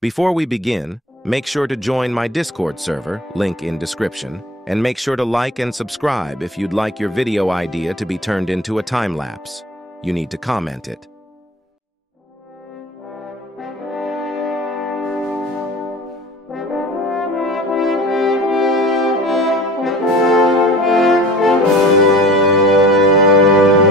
Before we begin, make sure to join my Discord server, link in description, and make sure to like and subscribe if you'd like your video idea to be turned into a time lapse. You need to comment it.